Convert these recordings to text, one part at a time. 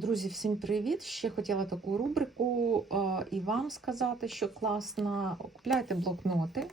Друзі, всім привіт! Ще хотіла таку рубрику е, і вам сказати, що класно. Купляйте блокноти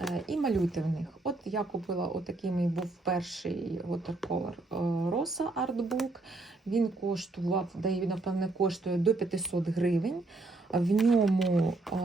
е, і малюйте в них. От я купила отакий мій був перший watercolor е, Rosa Artbook. Він коштував, да і напевне коштує до 500 гривень. В ньому е,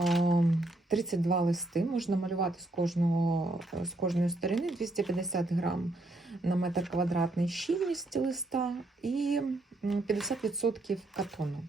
32 листи, можна малювати з, кожного, з кожної сторони 250 грам на метр квадратний щільність листа і 50% картону.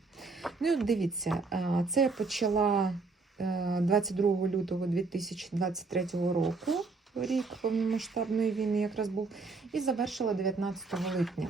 Ну і от дивіться, е, це я почала е, 22 лютого 2023 року, рік повномасштабної війни якраз був, і завершила 19 липня.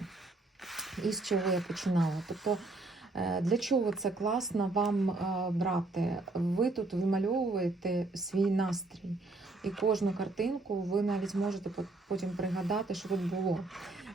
І з чого я починала? Тобто, е, для чого це класно вам е, брати? Ви тут вимальовуєте свій настрій. І кожну картинку ви навіть зможете по- потім пригадати, що тут було.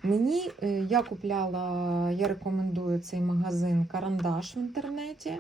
Мені е, я купляла, я рекомендую цей магазин Карандаш в інтернеті.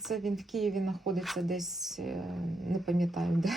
Це він в Києві знаходиться десь, е, не пам'ятаю де.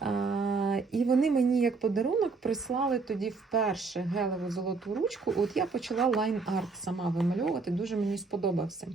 А, і вони мені як подарунок прислали тоді вперше гелеву золоту ручку. От я почала лайн-арт сама вимальовувати, дуже мені сподобався.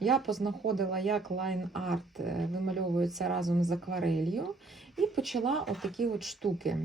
Я познаходила, як лайн-арт е, вимальовується разом з акварелью, і почала отакі от штуки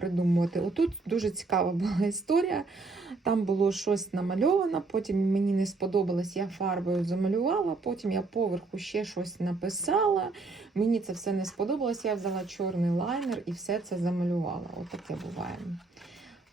придумувати. Отут дуже цікава була історія. Там було щось намальовано, потім мені не сподобалось, я фарбою замалювала, потім я поверху ще щось написала. Мені це все не сподобалось, я взяла чорний лайнер і все це замалювала. Отаке буває.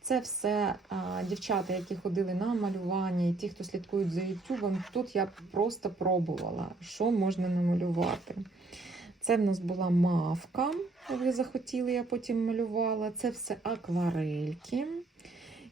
Це все а, дівчата, які ходили на малювання, і ті, хто слідкують за YouTube, тут я просто пробувала, що можна намалювати. Це в нас була мавка, ви захотіли, я потім малювала. Це все акварельки.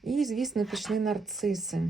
І, звісно, пішли нарциси.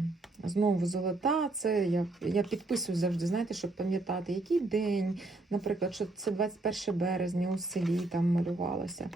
Знову золота. Це я, я підписую завжди, знаєте, щоб пам'ятати, який день, наприклад, що це 21 березня у селі там малювалося.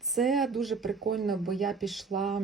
Це дуже прикольно, бо я пішла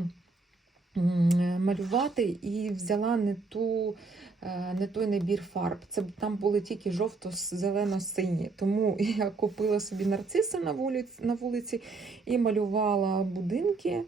малювати і взяла не ту. е, Не той набір фарб. Це там були тільки жовто-зелено-сині. Тому я купила собі нарциси на вулиці, на вулиці і малювала будинки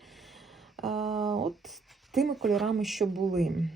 от тими кольорами, що були.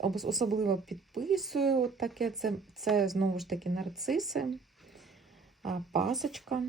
Обос- Особливо підписую от таке. Це, це знову ж таки нарциси, пасочка.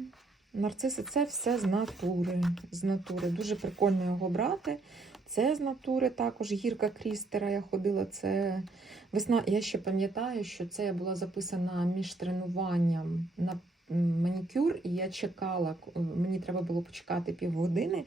Нарциси це все з натури. З натури. Дуже прикольно його брати. Це з натури також гірка крістера. Я ходила. Це весна. Я ще пам'ятаю, що це я була записана між тренуванням на манікюр, і я чекала. Мені треба було почекати півгодини.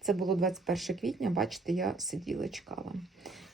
Це було 21 квітня. Бачите, я сиділа, чекала.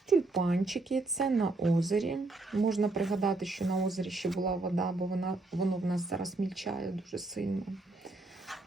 Тюльпанчики, це на озері. Можна пригадати, що на озері ще була вода, бо вона, воно в нас зараз мільчає дуже сильно.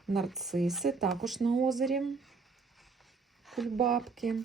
Нарциси також на озері. Кульбабки.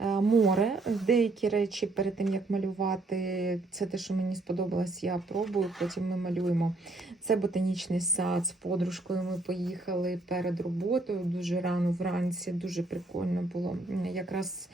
Е, Море. Деякі речі перед тим, як малювати, це те, що мені сподобалось, я пробую, потім ми малюємо. Це ботанічний сад з подружкою. Ми поїхали перед роботою дуже рано вранці. Дуже прикольно було. Якраз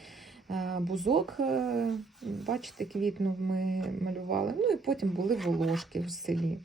е, бузок, е, бачите, квітнув ми малювали. Ну і потім були волошки в селі.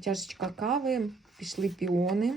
Чашечка кави, пішли піони.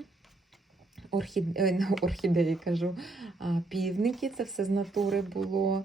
Орхід... е, не орхідеї кажу, а, півники, це все з натури було.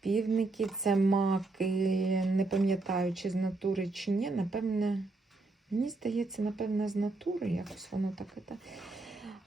Півники це маки. Не пам'ятаю, чи з натури, чи ні. Напевне, мені здається, напевне, з натури якось воно таке. Та.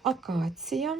Акація.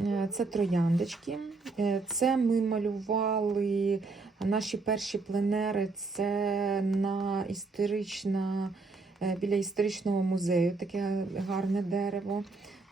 е, Це трояндочки. Е, Це ми малювали наші перші пленери. Це на історична, е, біля історичного музею, таке гарне дерево.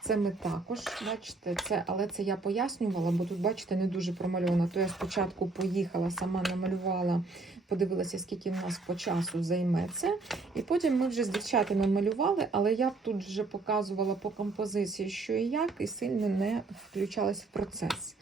Це ми також, бачите, це, але це я пояснювала, бо тут, бачите, не дуже промальовано. То я спочатку поїхала, сама намалювала, подивилася, скільки в нас по часу займе це. І потім ми вже з дівчатами малювали, але я тут вже показувала по композиції, що і як, і сильно не включалась в процес.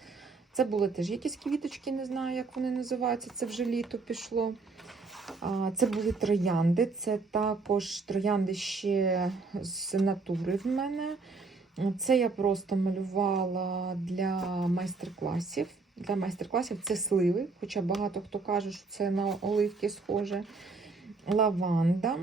Це були теж якісь квіточки, не знаю, як вони називаються, це вже літо пішло. Це були троянди, це також троянди ще з натури в мене. Це я просто малювала для майстер-класів. Для майстер-класів це сливи, хоча багато хто каже, що це на оливки схоже. Лаванда.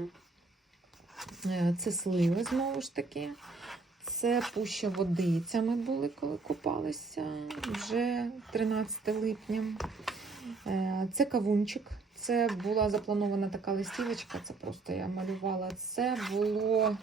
Е, Це сливи знову ж таки. Це пуща водиця. Ми були, коли купалися вже 13 липня. Е, Це кавунчик. це була запланована така листівочка, це просто я малювала. Це було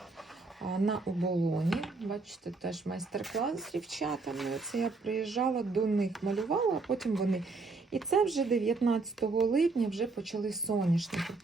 на оболоні. Бачите, теж майстер-клас з дівчатами. Це я приїжджала до них, малювала, а потім вони. І це вже 19 липня вже почали соняшники.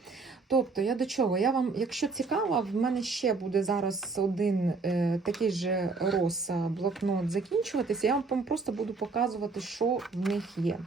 Тобто, я до чого? Я вам, якщо цікаво, в мене ще буде зараз один е, такий же роса блокнот закінчуватися. Я вам просто буду показувати, що в них є.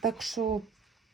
Так що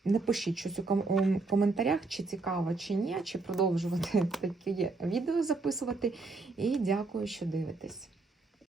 напишіть щось у коментарях, чи цікаво, чи ні, чи продовжувати таке відео записувати. І дякую, що дивитесь.